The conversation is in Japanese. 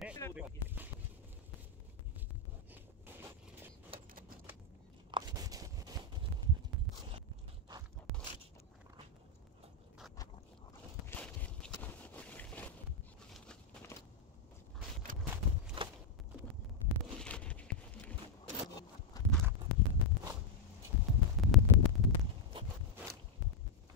ね。